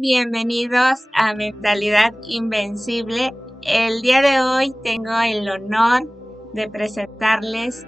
Bienvenidos a Mentalidad Invencible. El día de hoy tengo el honor de presentarles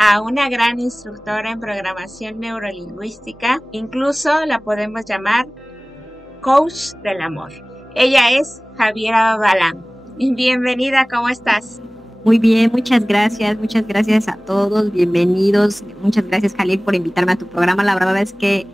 a una gran instructora en programación neurolingüística. Incluso la podemos llamar coach del amor. Ella es Javiera Balán. Bienvenida, ¿cómo estás? Muy bien, muchas gracias, muchas gracias a todos, bienvenidos. Muchas gracias, Jalil, por invitarme a tu programa. La verdad es que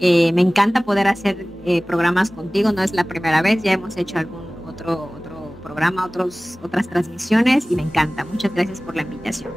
eh, me encanta poder hacer eh, programas contigo, no es la primera vez, ya hemos hecho algún otro, otro programa, otros, otras transmisiones y me encanta. Muchas gracias por la invitación.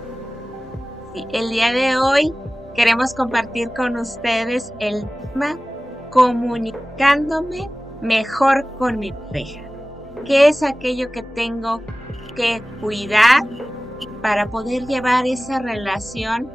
el día de hoy queremos compartir con ustedes el tema comunicándome mejor con mi pareja. ¿Qué es aquello que tengo que cuidar para poder llevar esa relación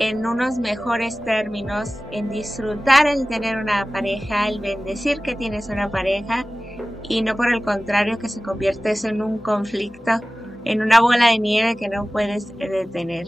en unos mejores términos, en disfrutar el tener una pareja, el bendecir que tienes una pareja y no por el contrario que se convierte eso en un conflicto, en una bola de nieve que no puedes detener.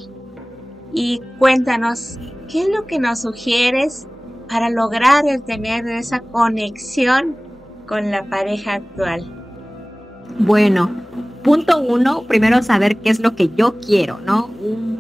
Y cuéntanos, ¿qué es lo que nos sugieres para lograr el tener esa conexión con la pareja actual? Bueno, punto uno, primero saber qué es lo que yo quiero, ¿no?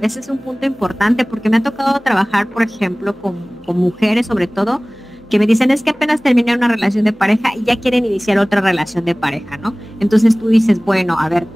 ese es un punto importante porque me ha tocado trabajar, por ejemplo, con, con, mujeres sobre todo, que me dicen es que apenas terminé una relación de pareja y ya quieren iniciar otra relación de pareja, ¿no? Entonces tú dices, bueno, a ver,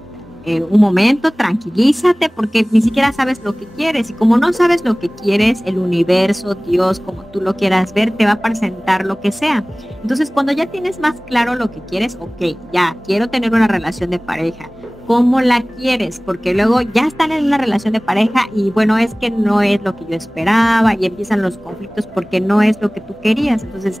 eh, un momento, tranquilízate, porque ni siquiera sabes lo que quieres. Y como no sabes lo que quieres, el universo, Dios, como tú lo quieras ver, te va a presentar lo que sea. Entonces, cuando ya tienes más claro lo que quieres, ok, ya, quiero tener una relación de pareja. ¿Cómo la quieres? Porque luego ya están en una relación de pareja y bueno, es que no es lo que yo esperaba y empiezan los conflictos porque no es lo que tú querías. Entonces,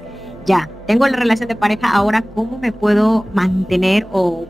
ya, tengo la relación de pareja, ahora cómo me puedo mantener o,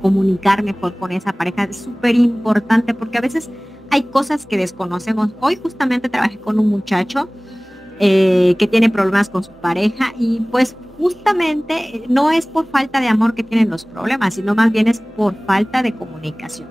comunicar mejor con esa pareja es súper importante porque a veces hay cosas que desconocemos. Hoy justamente trabajé con un muchacho eh, que tiene problemas con su pareja y pues justamente no es por falta de amor que tienen los problemas, sino más bien es por falta de comunicación.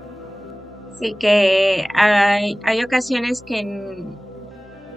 Sí, que hay ocasiones que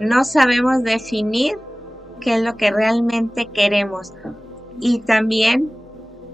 no sabemos definir qué es lo que realmente queremos y también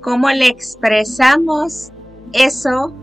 cómo le expresamos eso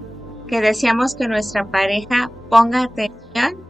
que deseamos que nuestra pareja ponga atención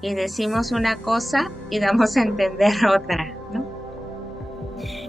y decimos una cosa y damos a entender otra.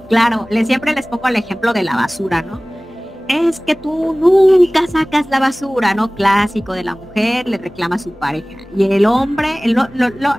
Claro, siempre les pongo el ejemplo de la basura, ¿no? Es que tú nunca sacas la basura, ¿no? Clásico de la mujer, le reclama su pareja. Y el hombre, el,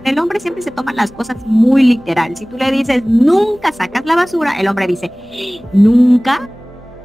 el, hombre siempre se toma las cosas muy literal. Si tú le dices, nunca sacas la basura, el hombre dice, nunca.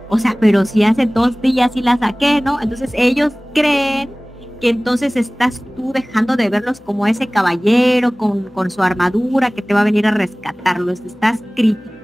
O sea, pero si hace dos días y la saqué, ¿no? Entonces ellos creen que entonces estás tú dejando de verlos como ese caballero con, con su armadura que te va a venir a rescatarlos. Estás criticando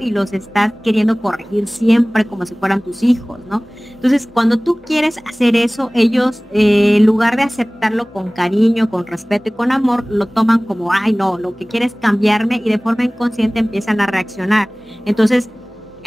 y los estás queriendo corregir siempre como si fueran tus hijos, ¿no? Entonces, cuando tú quieres hacer eso, ellos, eh, en lugar de aceptarlo con cariño, con respeto y con amor, lo toman como, ay, no, lo que quieres cambiarme y de forma inconsciente empiezan a reaccionar. Entonces,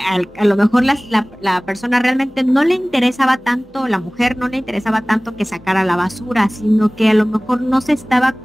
a, lo mejor la, persona realmente no le interesaba tanto, la mujer no le interesaba tanto que sacara la basura, sino que a lo mejor no se estaba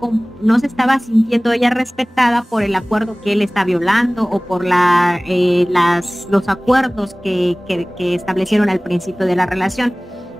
no se estaba sintiendo ella respetada por el acuerdo que él está violando o por la, eh, las, los acuerdos que, que establecieron al principio de la relación.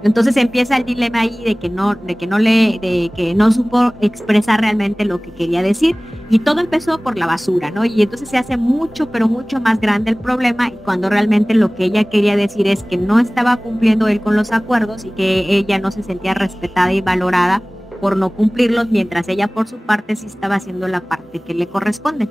Entonces empieza el dilema ahí de que no, de que no le, de que no supo expresar realmente lo que quería decir. Y todo empezó por la basura, ¿no? Y entonces se hace mucho, pero mucho más grande el problema cuando realmente lo que ella quería decir es que no estaba cumpliendo él con los acuerdos y que ella no se sentía respetada y valorada por no cumplirlos, mientras ella por su parte sí estaba haciendo la parte que le corresponde.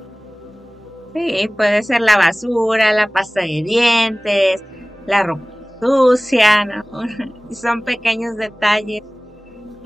Sí, puede ser la basura, la pasta de dientes, la ropa sucia, ¿no? Son pequeños detalles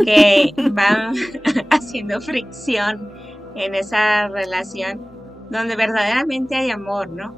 que van haciendo fricción en esa relación donde verdaderamente hay amor, ¿no?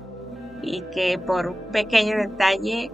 Y que por un pequeño detalle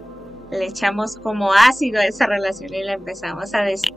le echamos como ácido a esa relación y la empezamos a decir.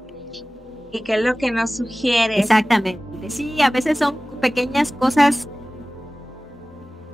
¿Y qué es lo que nos sugiere? Exactamente. Sí, a veces son pequeñas cosas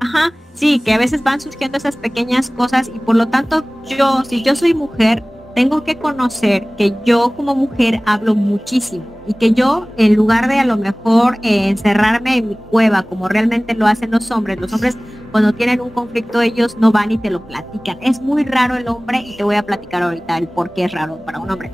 Ajá, sí, que a veces van surgiendo esas pequeñas cosas y por lo tanto yo, si yo soy mujer, tengo que conocer que yo como mujer hablo muchísimo y que yo en lugar de a lo mejor eh, encerrarme en mi cueva como realmente lo hacen los hombres, los hombres cuando tienen un conflicto ellos no van y te lo platican. Es muy raro el hombre y te voy a platicar ahorita el por qué es raro para un hombre.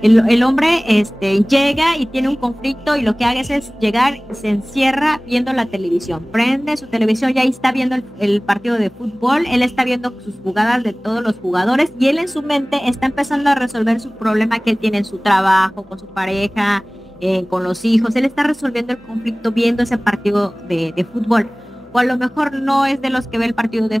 El, hombre este, llega y tiene un conflicto y lo que hace es llegar se encierra viendo la televisión. Prende su televisión y ahí está viendo el, partido de fútbol, él está viendo sus jugadas de todos los jugadores y él en su mente está empezando a resolver su problema que él tiene en su trabajo, con su pareja, eh, con los hijos. Él está resolviendo el conflicto viendo ese partido de, de fútbol o a lo mejor no es de los que ve el partido de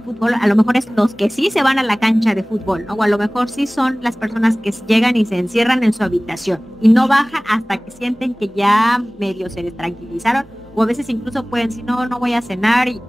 fútbol, a lo mejor es los que sí se van a la cancha de fútbol. O a lo mejor sí son las personas que llegan y se encierran en su habitación y no bajan hasta que sienten que ya medio se les tranquilizaron, o a veces incluso pueden decir, no, no voy a cenar y,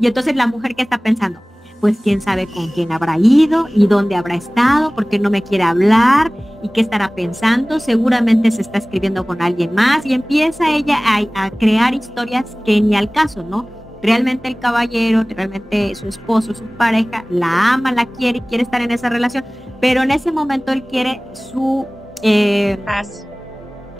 y entonces la mujer que está pensando, pues quién sabe con quién habrá ido y dónde habrá estado, porque no me quiere hablar y qué estará pensando, seguramente se está escribiendo con alguien más y empieza ella a, crear historias que ni al caso, ¿no? Realmente el caballero, realmente su esposo, su pareja, la ama, la quiere y quiere estar en esa relación, pero en ese momento él quiere su... Eh,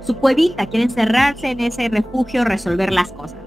su cuevita, quiere encerrarse en ese refugio, resolver las cosas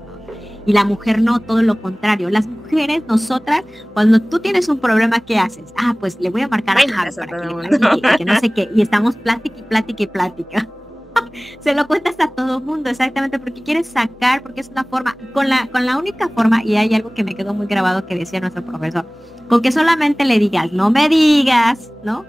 y la mujer no, todo lo contrario. Las mujeres, nosotras, cuando tú tienes un problema, ¿qué haces? Ah, pues le voy a marcar a para que, no sé qué, y estamos plática y plática y plática. Se lo cuentas a todo mundo, exactamente, porque quieres sacar, porque es una forma, con la, con la única forma, y hay algo que me quedó muy grabado que decía nuestro profesor, con que solamente le digas, no me digas, ¿no?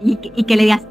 Y, que le digas,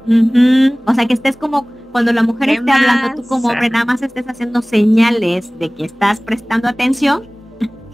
o sea, que estés como cuando la mujer esté hablando, tú como hombre nada más estés haciendo señales de que estás prestando atención,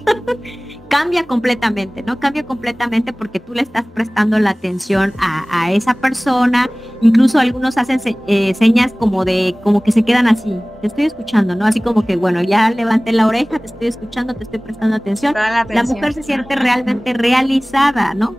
cambia completamente, ¿no? Cambia completamente porque tú le estás prestando la atención a, esa persona. Incluso algunos hacen eh, señas como de, como que se quedan así, te estoy escuchando, ¿no? Así como que, bueno, ya levanté la oreja, te estoy escuchando, te estoy prestando atención. la mujer se siente realmente realizada, ¿no?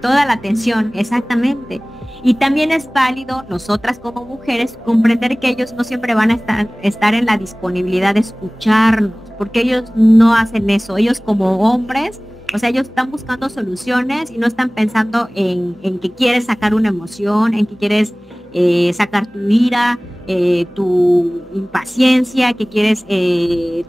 Toda la atención, exactamente. Y también es válido nosotras como mujeres comprender que ellos no siempre van a estar, estar en la disponibilidad de escucharnos, porque ellos no hacen eso. Ellos como hombres, o sea, ellos están buscando soluciones y no están pensando en, que quieres sacar una emoción, en que quieres eh, sacar tu ira, eh, tu impaciencia, que quieres eh,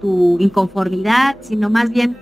tu inconformidad, sino más bien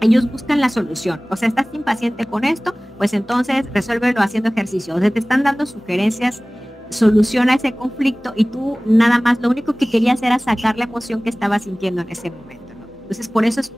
ellos buscan la solución. O sea, estás impaciente con esto, pues entonces resuélvelo haciendo ejercicio. O sea, te están dando sugerencias, soluciona ese conflicto y tú nada más lo único que querías era sacar la emoción que estabas sintiendo en ese momento. Entonces, por eso es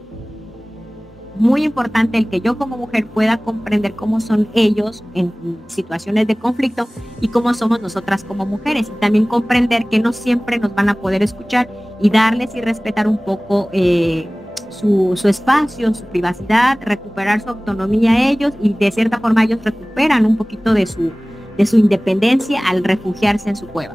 muy importante el que yo como mujer pueda comprender cómo son ellos en situaciones de conflicto y cómo somos nosotras como mujeres. Y también comprender que no siempre nos van a poder escuchar y darles y respetar un poco. Eh, su, espacio, su privacidad, recuperar su autonomía ellos y de cierta forma ellos recuperan un poquito de su, de su independencia al refugiarse en su cueva.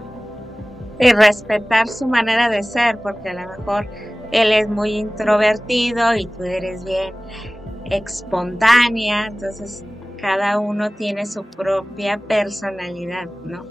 Y respetar su manera de ser, porque a lo mejor él es muy introvertido y tú eres bien espontánea, entonces cada uno tiene su propia personalidad, ¿no?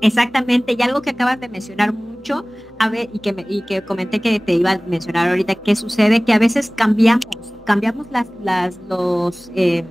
Exactamente, y algo que acabas de mencionar mucho, a ver, y que, y que comenté que te iba a mencionar ahorita, que sucede que a veces cambiamos, cambiamos las, las, los, eh,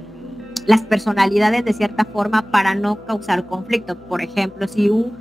las personalidades de cierta forma para no causar conflicto. Por ejemplo, si un,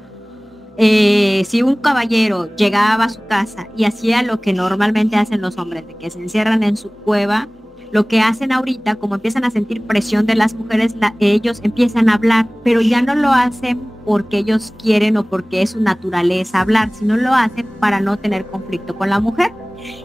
eh, si un caballero llegaba a su casa y hacía lo que normalmente hacen los hombres, de que se encierran en su cueva, lo que hacen ahorita, como empiezan a sentir presión de las mujeres, ellos empiezan a hablar, pero ya no lo hacen porque ellos quieren o porque es su naturaleza hablar, sino lo hacen para no tener conflicto con la mujer.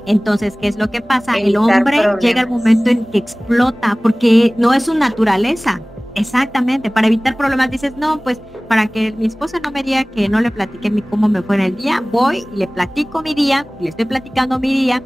Entonces, ¿qué es lo que pasa? el hombre llega el momento en que explota porque no es su naturaleza. Exactamente, para evitar problemas dices, no, pues para que mi esposa no me diga que no le platiqué cómo me fue en el día, voy y le platico mi día, le estoy platicando mi día,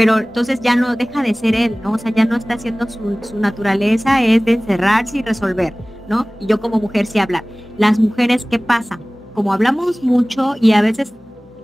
pero entonces ya no deja de ser él, ¿no? O sea, ya no está haciendo su, naturaleza, es de encerrarse y resolver. Y yo como mujer sí hablar. Las mujeres, ¿qué pasa? Como hablamos mucho y a veces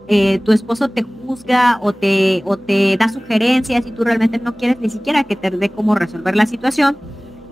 eh, tu esposo te juzga o te, o te da sugerencias y tú realmente no quieres ni siquiera que te dé cómo resolver la situación,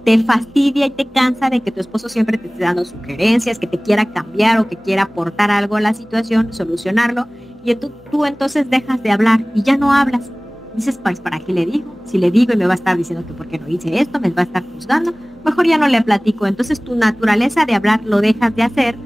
te fastidia y te cansa de que tu esposo siempre te esté dando sugerencias, que te quiera cambiar o que quiera aportar algo a la situación, solucionarlo, y tú, tú entonces dejas de hablar y ya no hablas dices, pues, ¿para qué le digo? Si le digo y me va a estar diciendo que por qué no hice esto, me va a estar juzgando, mejor ya no le platico. Entonces tu naturaleza de hablar lo dejas de hacer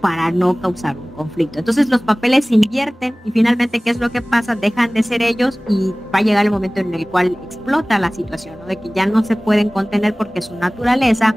para no causar un conflicto. Entonces los papeles se invierten y finalmente, ¿qué es lo que pasa? Dejan de ser ellos y va a llegar el momento en el cual explota la situación, de que ya no se pueden contener porque su naturaleza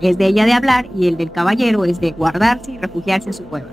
es de ella de hablar y el del caballero es de guardarse y refugiarse en su pueblo.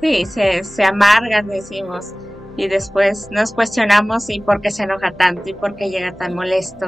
Sí, se, se amargan, decimos, y después nos cuestionamos y por qué se enoja tanto y por qué llega tan molesto,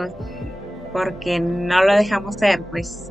porque no lo dejamos ser, pues.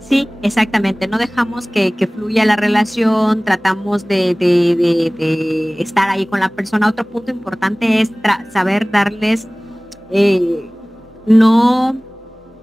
Sí, exactamente. No dejamos que, fluya la relación, tratamos de, estar ahí con la persona. Otro punto importante es saber darles, eh, no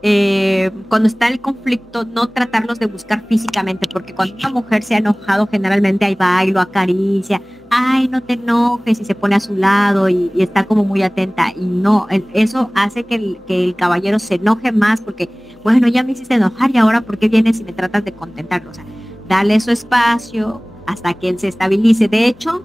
eh, cuando está el conflicto, no tratarlos de buscar físicamente, porque cuando una mujer se ha enojado, generalmente ahí va y lo acaricia, ay, no te enojes, y se pone a su lado y, está como muy atenta. Y no, eso hace que el, caballero se enoje más, porque, bueno, ya me hiciste enojar y ahora, ¿por qué vienes y me tratas de contentarlo? O sea, dale su espacio hasta que él se estabilice. De hecho,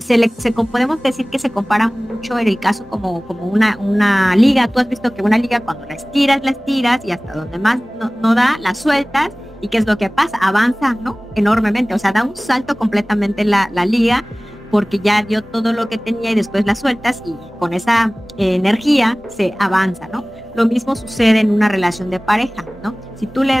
se, podemos decir que se compara mucho en el caso como, como una, una liga. Tú has visto que una liga cuando la estiras, la estiras y hasta donde más no, da, la sueltas. ¿Y qué es lo que pasa? Avanza, ¿no? Enormemente. O sea, da un salto completamente la, la liga porque ya dio todo lo que tenía y después la sueltas y con esa energía se avanza, ¿no? Lo mismo sucede en una relación de pareja, ¿no? Si tú le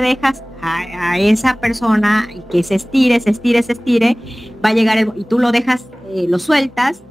dejas a, esa persona que se estire, se estire, se estire, va a llegar el, y tú lo dejas eh, lo sueltas,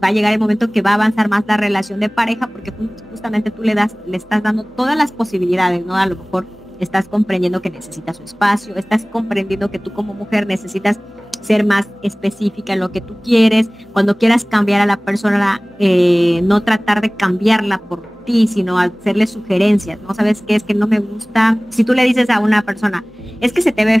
va a llegar el momento que va a avanzar más la relación de pareja porque justamente tú le das, le estás dando todas las posibilidades, ¿no? A lo mejor estás comprendiendo que necesita su espacio, estás comprendiendo que tú como mujer necesitas ser más específica en lo que tú quieres, cuando quieras cambiar a la persona, eh, no tratar de cambiarla por ti, sino hacerle sugerencias, ¿no? ¿Sabes qué? Es que no me gusta, si tú le dices a una persona, es que se te ve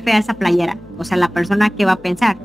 fea esa playera, o sea, la persona que va a pensar,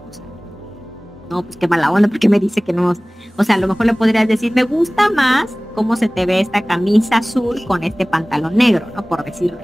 no, pues qué mala onda, porque me dice que no. O sea, a lo mejor le podrías decir, me gusta más cómo se te ve esta camisa azul con este pantalón negro, ¿no? Por decirlo.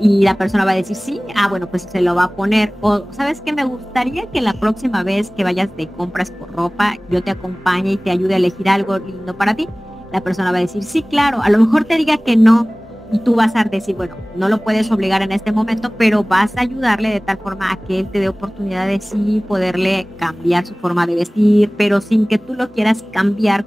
Y la persona va a decir, sí, ah, bueno, pues se lo va a poner. O, ¿sabes qué? Me gustaría que la próxima vez que vayas de compras por ropa, yo te acompañe y te ayude a elegir algo lindo para ti. La persona va a decir, sí, claro. A lo mejor te diga que no, y tú vas a decir, bueno, no lo puedes obligar en este momento, pero vas a ayudarle de tal forma a que él te dé oportunidad de sí poderle cambiar su forma de vestir, pero sin que tú lo quieras cambiar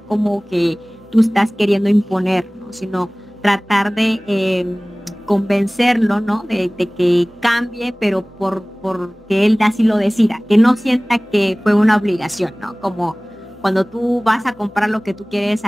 como que tú estás queriendo imponer, ¿no? sino tratar de em, convencerlo, ¿no? De, que cambie, pero por porque él así lo decida, que no sienta que fue una obligación, ¿no? Como cuando tú vas a comprar lo que tú quieres,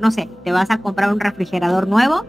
no sé, te vas a comprar un refrigerador nuevo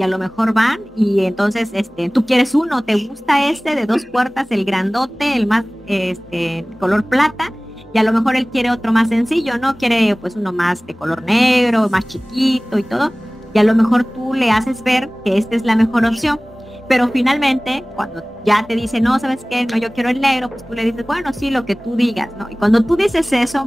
y a lo mejor van y entonces este tú quieres uno, te gusta este de dos puertas, el grandote, el más este color plata y a lo mejor él quiere otro más sencillo, ¿no? Quiere pues uno más de color negro, más chiquito y todo. Y a lo mejor tú le haces ver que esta es la mejor opción. Pero finalmente, cuando ya te dice, no, ¿sabes qué? No, yo quiero el negro, pues tú le dices, bueno, sí, lo que tú digas, ¿no? Y cuando tú dices eso,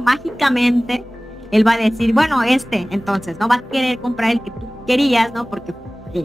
mágicamente, él va a decir, bueno, este, entonces, ¿no? Va a querer comprar el que tú querías, ¿no? Porque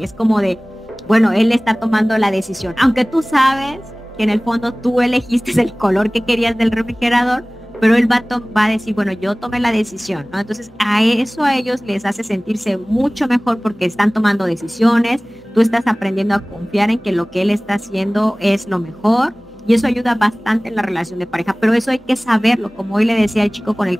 es como de, bueno, él está tomando la decisión. Aunque tú sabes que en el fondo tú elegiste el color que querías del refrigerador, pero él va a, va a decir, bueno, yo tomé la decisión, ¿no? Entonces a eso a ellos les hace sentirse mucho mejor porque están tomando decisiones, tú estás aprendiendo a confiar en que lo que él está haciendo es lo mejor y eso ayuda bastante en la relación de pareja, pero eso hay que saberlo, como hoy le decía al chico con el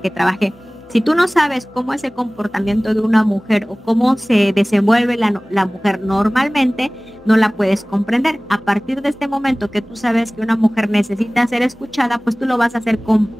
que trabajé, si tú no sabes cómo es el comportamiento de una mujer o cómo se desenvuelve la, mujer normalmente, no la puedes comprender. A partir de este momento que tú sabes que una mujer necesita ser escuchada, pues tú lo vas a hacer con,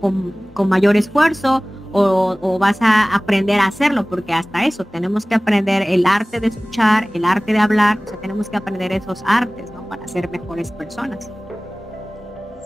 mayor esfuerzo o, vas a aprender a hacerlo, porque hasta eso tenemos que aprender el arte de escuchar, el arte de hablar, o sea, tenemos que aprender esos artes, ¿no? Para ser mejores personas.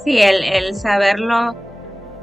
Sí, el, el saberlo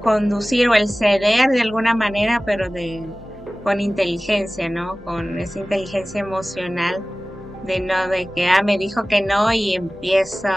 conducir o el ceder de alguna manera, pero de con inteligencia, ¿no? Con esa inteligencia emocional de no de que ah me dijo que no y empiezo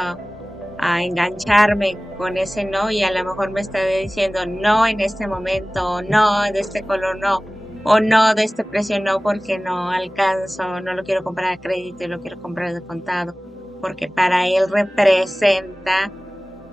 a engancharme con ese no y a lo mejor me está diciendo no en este momento, no de este color no, o no de este precio no porque no alcanzo, no lo quiero comprar a crédito y lo quiero comprar de contado, porque para él representa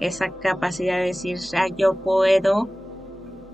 esa capacidad de decir, ah, yo puedo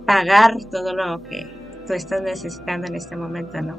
pagar todo lo que tú estás necesitando en este momento, ¿no?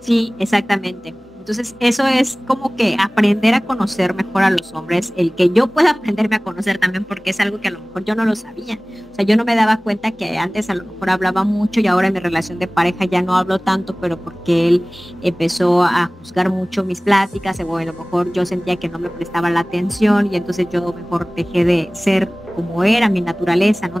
Sí, exactamente. Entonces, eso es como que aprender a conocer mejor a los hombres, el que yo pueda aprenderme a conocer también, porque es algo que a lo mejor yo no lo sabía. O sea, yo no me daba cuenta que antes a lo mejor hablaba mucho y ahora en mi relación de pareja ya no hablo tanto, pero porque él empezó a juzgar mucho mis pláticas, o a lo mejor yo sentía que no me prestaba la atención y entonces yo mejor dejé de ser como era mi naturaleza, ¿no?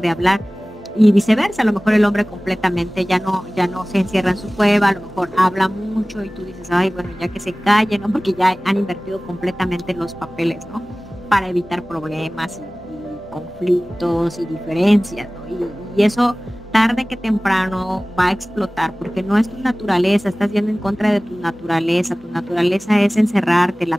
De hablar y viceversa, a lo mejor el hombre completamente ya no, ya no se encierra en su cueva, a lo mejor habla mucho y tú dices, ay, bueno, ya que se calle, ¿no? Porque ya han invertido completamente en los papeles, ¿no? Para evitar problemas y, conflictos y diferencias, ¿no? Y, eso tarde que temprano va a explotar, porque no es tu naturaleza, estás yendo en contra de tu naturaleza, tu naturaleza es encerrarte, la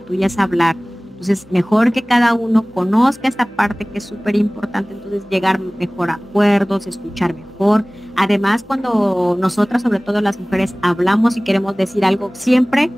tuya es hablar entonces, mejor que cada uno conozca esta parte que es súper importante, entonces llegar mejor a acuerdos, escuchar mejor. Además, cuando nosotras, sobre todo las mujeres, hablamos y queremos decir algo, siempre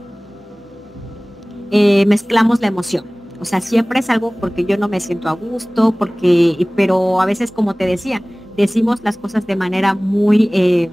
eh, mezclamos la emoción. O sea, siempre es algo porque yo no me siento a gusto, porque, pero a veces, como te decía, decimos las cosas de manera muy eh,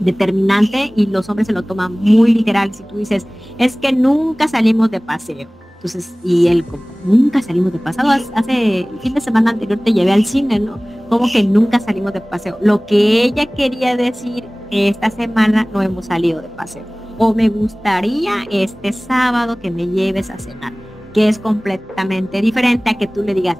determinante y los hombres se lo toman muy literal. Si tú dices, es que nunca salimos de paseo entonces, y él, como nunca salimos de paseo, hace el fin de semana anterior te llevé al cine, ¿no? Como que nunca salimos de paseo. Lo que ella quería decir, esta semana no hemos salido de paseo. O me gustaría este sábado que me lleves a cenar, que es completamente diferente a que tú le digas,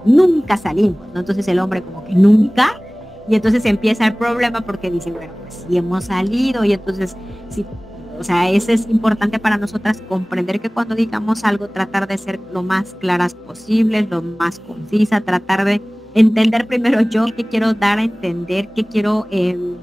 nunca salimos, ¿no? Entonces el hombre como que nunca, y entonces empieza el problema porque dicen, bueno, pues sí hemos salido, y entonces si o sea, eso es importante para nosotras comprender que cuando digamos algo, tratar de ser lo más claras posible, lo más concisa, tratar de entender primero yo qué quiero dar a entender, qué quiero em,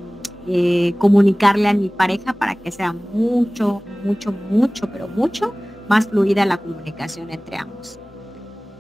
eh, comunicarle a mi pareja para que sea mucho, mucho, mucho, pero mucho más fluida la comunicación entre ambos.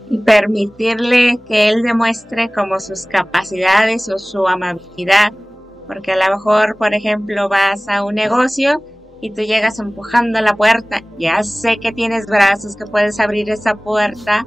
Y permitirle que él demuestre como sus capacidades o su amabilidad, porque a lo mejor, por ejemplo, vas a un negocio y tú llegas empujando la puerta, ya sé que tienes brazos, que puedes abrir esa puerta,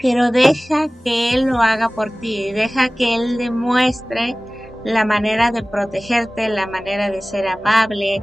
pero deja que Él lo haga por ti, deja que Él demuestre la manera de protegerte, la manera de ser amable,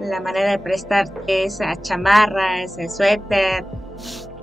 la manera de prestarte esa chamarra, ese suéter,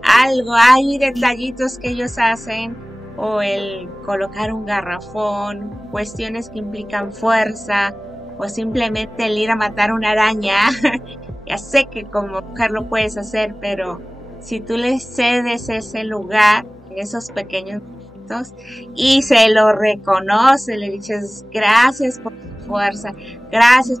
algo, hay detallitos que ellos hacen, o el colocar un garrafón, cuestiones que implican fuerza, o simplemente el ir a matar una araña. ya sé que como mujer lo puedes hacer, pero si tú le cedes ese lugar, esos pequeños momentos, y se lo reconoce, le dices gracias por tu fuerza, gracias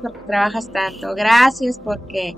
porque trabajas tanto, gracias porque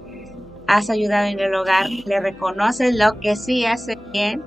has ayudado en el hogar, le reconoces lo que sí hace bien,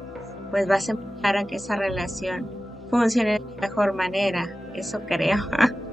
pues vas a empezar a que esa relación funcione de mejor manera, eso creo.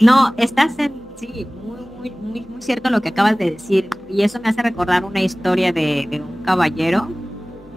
No, estás en, sí, muy, muy, muy, cierto lo que acabas de decir. Y eso me hace recordar una historia de, de un caballero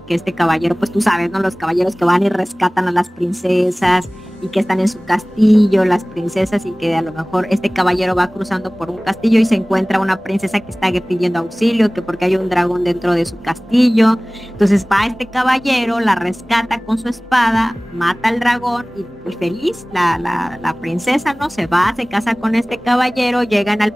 que este caballero, pues tú sabes, ¿no? Los caballeros que van y rescatan a las princesas y que están en su castillo, las princesas, y que a lo mejor este caballero va cruzando por un castillo y se encuentra una princesa que está pidiendo auxilio, que porque hay un dragón dentro de su castillo. Entonces va este caballero, la rescata con su espada, mata al dragón y, feliz, la, la, la, princesa, ¿no? Se va, se casa con este caballero, llegan al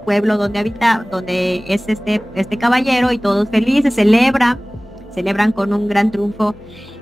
pueblo donde habita, donde es este, este caballero y todos felices, celebran celebran con un gran triunfo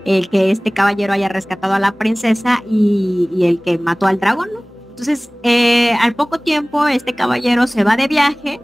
el que este caballero haya rescatado a la princesa y, el que mató al dragón, Entonces, eh, al poco tiempo, este caballero se va de viaje.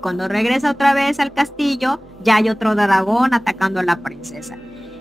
Cuando regresa otra vez al castillo, ya hay otro dragón atacando a la princesa.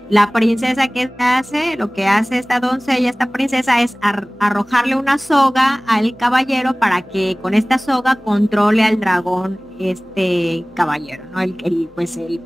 La princesa que hace, lo que hace esta doncella, esta princesa, es arrojarle una soga al caballero para que con esta soga controle al dragón este caballero, ¿no? El, el pues el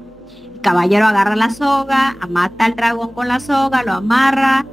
caballero agarra la soga, mata al dragón con la soga, lo amarra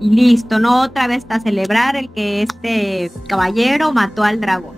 y listo, ¿no? Otra vez está a celebrar el que este caballero mató al dragón.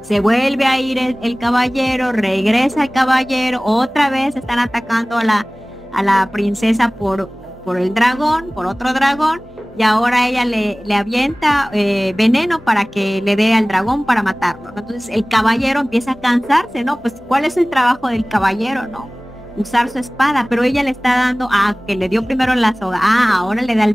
Se vuelve a ir el, caballero, regresa el caballero, otra vez están atacando a la, a la princesa por, por el dragón, por otro dragón, y ahora ella le, le avienta eh, veneno para que le dé al dragón para matarlo. Entonces el caballero empieza a cansarse, ¿no? Pues ¿cuál es el trabajo del caballero, no? Usar su espada, pero ella le está dando, ah, que le dio primero la soga, ah, ahora le da el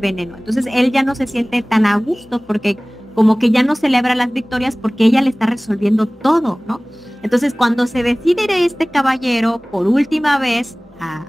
veneno. Entonces él ya no se siente tan a gusto porque como que ya no celebra las victorias porque ella le está resolviendo todo, ¿no? Entonces, cuando se decide este caballero por última vez a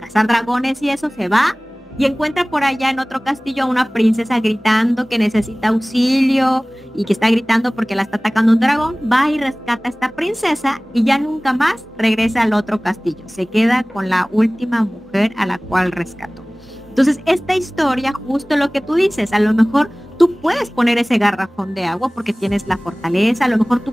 cazar dragones y eso, se va y encuentra por allá en otro castillo a una princesa gritando que necesita auxilio y que está gritando porque la está atacando un dragón, va y rescata a esta princesa y ya nunca más regresa al otro castillo. Se queda con la última mujer a la cual rescató. Entonces, esta historia, justo lo que tú dices, a lo mejor tú puedes poner ese garrafón de agua porque tienes la fortaleza, a lo mejor tú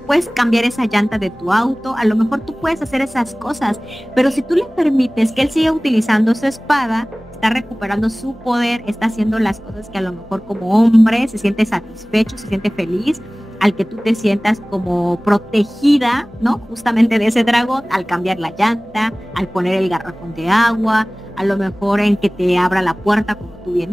puedes cambiar esa llanta de tu auto, a lo mejor tú puedes hacer esas cosas, pero si tú le permites que él siga utilizando su espada, está recuperando su poder, está haciendo las cosas que a lo mejor como hombre se siente satisfecho, se siente feliz, al que tú te sientas como protegida, ¿no? Justamente de ese dragón, al cambiar la llanta, al poner el garrafón de agua, a lo mejor en que te abra la puerta, como tú bien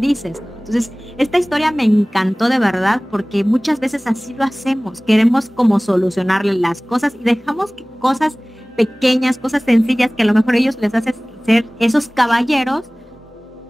dices. Entonces, esta historia me encantó de verdad porque muchas veces así lo hacemos, queremos como solucionarle las cosas y dejamos que cosas pequeñas, cosas sencillas que a lo mejor ellos les hacen ser esos caballeros,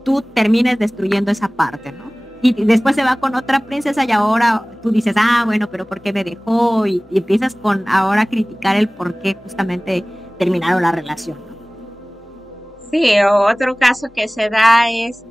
tú termines destruyendo esa parte, ¿no? Y después se va con otra princesa y ahora tú dices, ah, bueno, pero ¿por qué me dejó? Y, empiezas con ahora a criticar el por qué justamente terminaron la relación. Sí, otro caso que se da es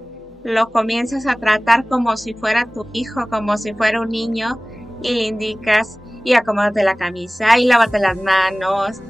lo comienzas a tratar como si fuera tu hijo, como si fuera un niño, y le indicas, y acomódate la camisa, y lávate las manos,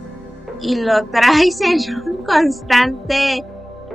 y lo traes en un constante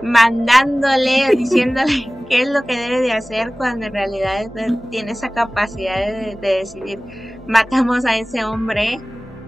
mandándole, diciéndole qué es lo que debe de hacer cuando en realidad tiene esa capacidad de, decidir, matamos a ese hombre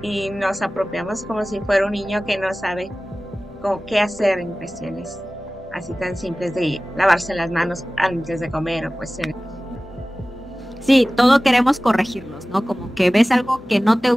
y nos apropiamos como si fuera un niño que no sabe qué hacer en cuestiones así tan simples de lavarse las manos antes de comer o cuestiones. Sí, todo queremos corregirlos, ¿no? Como que ves algo que no te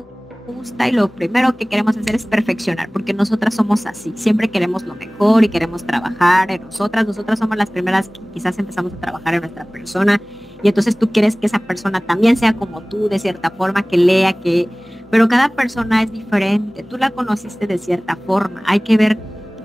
gusta y lo primero que queremos hacer es perfeccionar, porque nosotras somos así, siempre queremos lo mejor y queremos trabajar en nosotras, nosotras somos las primeras que quizás empezamos a trabajar en nuestra persona. Y entonces tú quieres que esa persona también sea como tú, de cierta forma, que lea, que... Pero cada persona es diferente, tú la conociste de cierta forma, hay que ver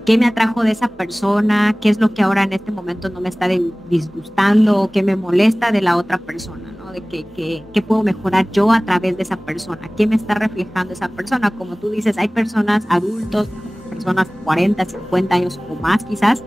qué me atrajo de esa persona, qué es lo que ahora en este momento no me está disgustando qué me molesta de la otra persona, ¿no? De qué puedo mejorar yo a través de esa persona, qué me está reflejando esa persona. Como tú dices, hay personas adultos, personas 40, 50 años o más quizás,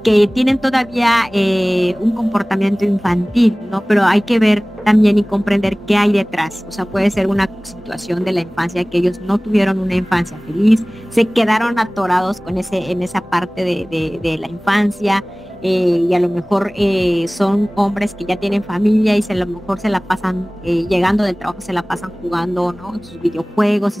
que tienen todavía eh, un comportamiento infantil, ¿no? Pero hay que ver también y comprender qué hay detrás. O sea, puede ser una situación de la infancia que ellos no tuvieron una infancia feliz, se quedaron atorados con ese, en esa parte de, la infancia, eh, y a lo mejor eh, son hombres que ya tienen familia y se, a lo mejor se la pasan, llegando del trabajo, se la pasan jugando, ¿no? Sus videojuegos y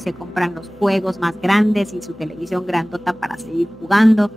se compran los juegos más grandes y su televisión grandota para seguir jugando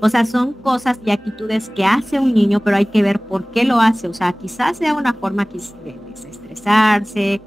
o sea, son cosas y actitudes que hace un niño, pero hay que ver por qué lo hace. O sea, quizás sea una forma de desestresarse,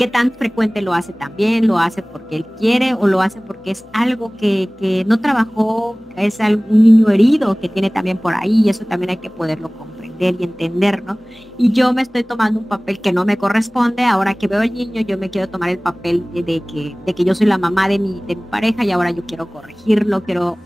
qué tan frecuente lo hace también, lo hace porque él quiere o lo hace porque es algo que, no trabajó, es un niño herido que tiene también por ahí y eso también hay que poderlo comprender y entender, ¿no? Y yo me estoy tomando un papel que no me corresponde, ahora que veo al niño yo me quiero tomar el papel de, que, de que yo soy la mamá de mi, de mi pareja y ahora yo quiero corregirlo, quiero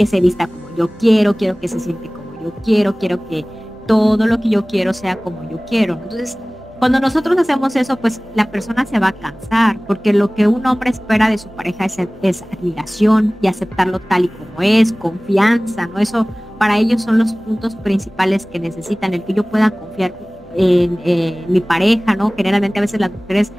que se vista como yo quiero, quiero que se siente como yo quiero, quiero que todo lo que yo quiero sea como yo quiero. Entonces, cuando nosotros hacemos eso, pues la persona se va a cansar, porque lo que un hombre espera de su pareja es, admiración y aceptarlo tal y como es, confianza, ¿no? Eso para ellos son los puntos principales que necesitan, el que yo pueda confiar en, mi pareja, ¿no? Generalmente a veces las mujeres,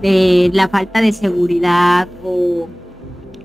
de la falta de seguridad o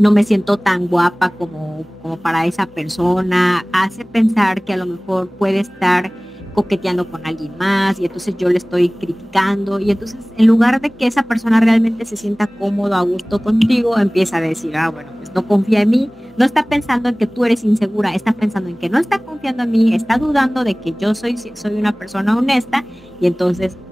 no me siento tan guapa como, como para esa persona, hace pensar que a lo mejor puede estar coqueteando con alguien más y entonces yo le estoy criticando y entonces en lugar de que esa persona realmente se sienta cómodo, a gusto contigo, empieza a decir, ah, bueno, pues no confía en mí, no está pensando en que tú eres insegura, está pensando en que no está confiando en mí, está dudando de que yo soy, soy una persona honesta y entonces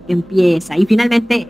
empieza. Y finalmente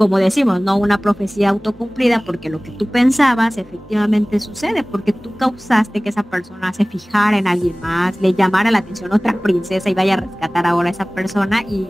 como decimos, no una profecía autocumplida, porque lo que tú pensabas efectivamente sucede, porque tú causaste que esa persona se fijara en alguien más, le llamara la atención otra princesa y vaya a rescatar ahora a esa persona y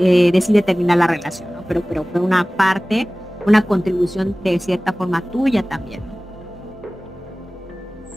eh, decide terminar la relación, ¿no? Pero, pero fue una parte, una contribución de cierta forma tuya también.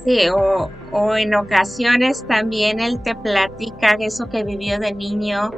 Sí, o, o en ocasiones también él te platica eso que vivió de niño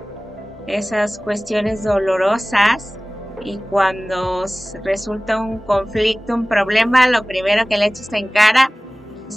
esas cuestiones dolorosas y cuando resulta un conflicto, un problema, lo primero que le echas en cara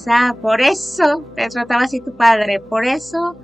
ah, por eso te trataba así tu padre, por eso,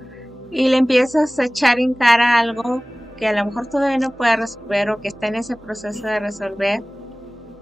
y le empiezas a echar en cara algo que a lo mejor todavía no puede resolver o que está en ese proceso de resolver,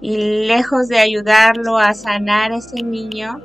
y lejos de ayudarlo a sanar ese niño,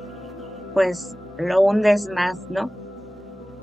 pues lo hundes más, ¿no?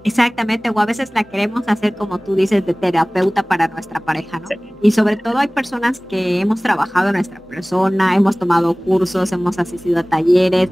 Exactamente, o a veces la queremos hacer como tú dices, de terapeuta para nuestra pareja, ¿no? Y sobre todo hay personas que hemos trabajado en nuestra persona, hemos tomado cursos, hemos asistido a talleres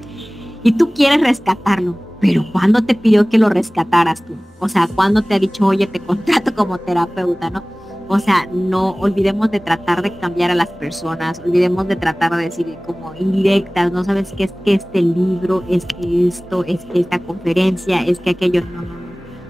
y tú quieres rescatarlo, pero ¿cuándo te pidió que lo rescataras tú? O sea, ¿cuándo te ha dicho, oye, te contrato como terapeuta, ¿no? O sea, no olvidemos de tratar de cambiar a las personas, olvidemos de tratar de decir como indirectas, no sabes qué es que este libro, es que esto, es que esta conferencia, es que aquello, no, no, no.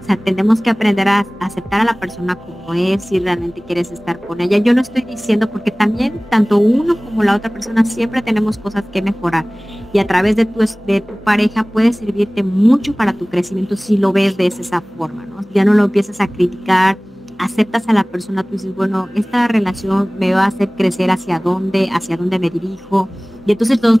O sea, tenemos que aprender a aceptar a la persona como es si realmente quieres estar con ella. Yo no estoy diciendo porque también tanto uno como la otra persona siempre tenemos cosas que mejorar y a través de tu, de tu pareja puede servirte mucho para tu crecimiento si lo ves de esa forma, ¿no? Ya no lo empiezas a criticar, aceptas a la persona, tú dices, bueno, esta relación me va a hacer crecer hacia dónde, hacia dónde me dirijo. Y entonces los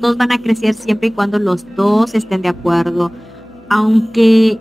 dos van a crecer siempre y cuando los dos estén de acuerdo. Aunque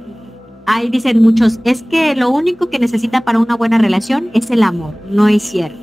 ahí dicen muchos, es que lo único que necesita para una buena relación es el amor. No es cierto.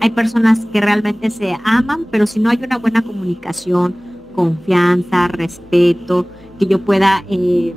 Hay personas que realmente se aman, pero si no hay una buena comunicación, confianza, respeto, que yo pueda... Eh,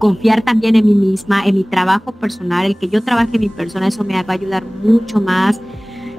confiar también en mí misma, en mi trabajo personal, el que yo trabaje en mi persona, eso me va a ayudar mucho más.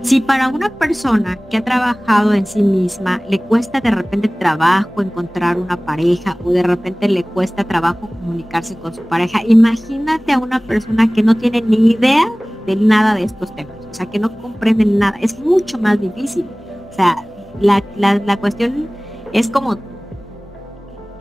Si para una persona que ha trabajado en sí misma le cuesta de repente trabajo encontrar una pareja o de repente le cuesta trabajo comunicarse con su pareja, imagínate a una persona que no tiene ni idea de nada de estos temas, o sea, que no comprende nada, es mucho más difícil. O sea, la, la cuestión es como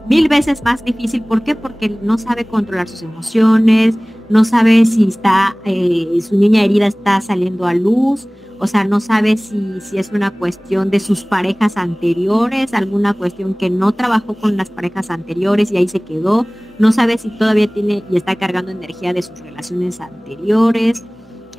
mil veces más difícil. ¿Por qué? Porque no sabe controlar sus emociones, no sabe si está, eh, su niña herida está saliendo a luz, o sea, no sabe si, si es una cuestión de sus parejas anteriores, alguna cuestión que no trabajó con las parejas anteriores y ahí se quedó, no sabe si todavía tiene y está cargando energía de sus relaciones anteriores.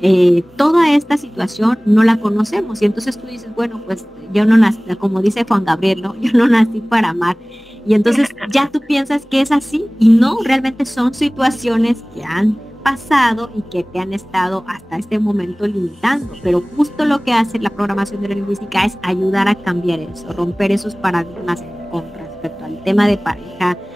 Eh, toda esta situación no la conocemos y entonces tú dices, bueno, pues yo no nací, como dice Juan Gabriel, ¿no? Yo no nací para amar, y entonces ya tú piensas que es así y no, realmente son situaciones que han pasado y que te han estado hasta este momento limitando. Pero justo lo que hace la programación de la lingüística es ayudar a cambiar eso, romper esos paradigmas con respecto al tema de pareja,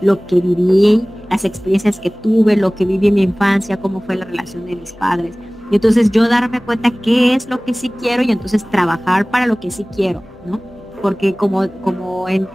lo que viví, las experiencias que tuve, lo que viví en mi infancia, cómo fue la relación de mis padres. Y entonces yo darme cuenta qué es lo que sí quiero y entonces trabajar para lo que sí quiero, ¿no? Porque como, como en,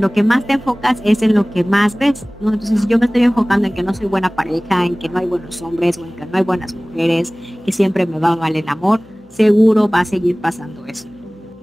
lo que más te enfocas es en lo que más ves, ¿no? Entonces yo me estoy enfocando en que no soy buena pareja, en que no hay buenos hombres o en que no hay buenas mujeres, que siempre me va mal el amor, seguro va a seguir pasando eso.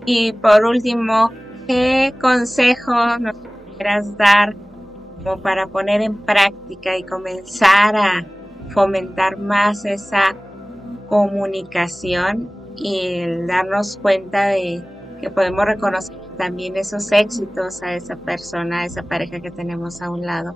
Y por último, ¿qué consejo nos quieras dar como para poner en práctica y comenzar a fomentar más esa comunicación y darnos cuenta de que podemos reconocer también esos éxitos a esa persona, a esa pareja que tenemos a un lado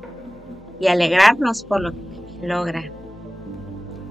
y alegrarnos por lo que logra.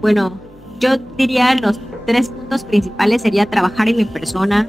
Bueno, yo diría los tres puntos principales sería trabajar en mi persona,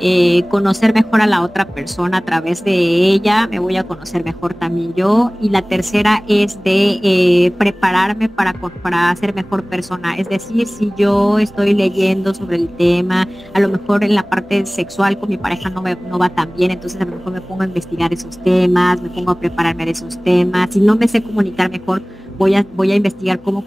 eh, conocer mejor a la otra persona a través de ella, me voy a conocer mejor también yo. Y la tercera es de eh, prepararme para, para ser mejor persona. Es decir, si yo estoy leyendo sobre el tema, a lo mejor en la parte sexual con mi pareja no, me, no va tan bien, entonces a lo mejor me pongo a investigar esos temas, me pongo a prepararme de esos temas. Si no me sé comunicar mejor, voy a, voy a investigar cómo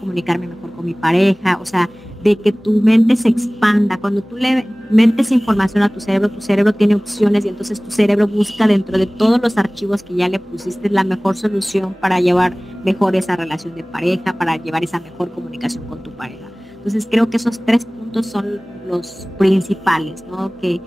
comunicarme mejor con mi pareja. O sea, de que tu mente se expanda. Cuando tú le metes información a tu cerebro, tu cerebro tiene opciones y entonces tu cerebro busca dentro de todos los archivos que ya le pusiste la mejor solución para llevar mejor esa relación de pareja, para llevar esa mejor comunicación con tu pareja. Entonces creo que esos tres puntos son los principales, ¿no? Que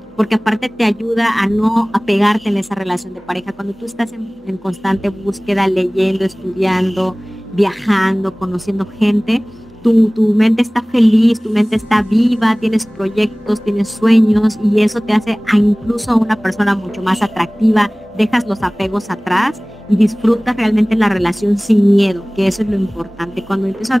porque aparte te ayuda a no apegarte en esa relación de pareja. Cuando tú estás en, en constante búsqueda, leyendo, estudiando, viajando, conociendo gente, tu, tu, mente está feliz, tu mente está viva, tienes proyectos, tienes sueños y eso te hace a incluso una persona mucho más atractiva, dejas los apegos atrás y disfrutas realmente la relación sin miedo, que eso es lo importante. Cuando empiezas a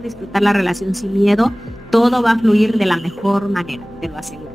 disfrutar la relación sin miedo, todo va a fluir de la mejor manera, te lo aseguro.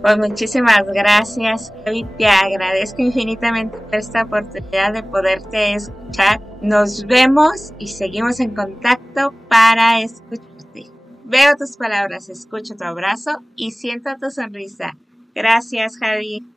Pues muchísimas gracias, Javi. Te agradezco infinitamente por esta oportunidad de poderte escuchar. Nos vemos y seguimos en contacto para escucharte. Veo tus palabras, escucho tu abrazo y siento tu sonrisa. Gracias, Javi.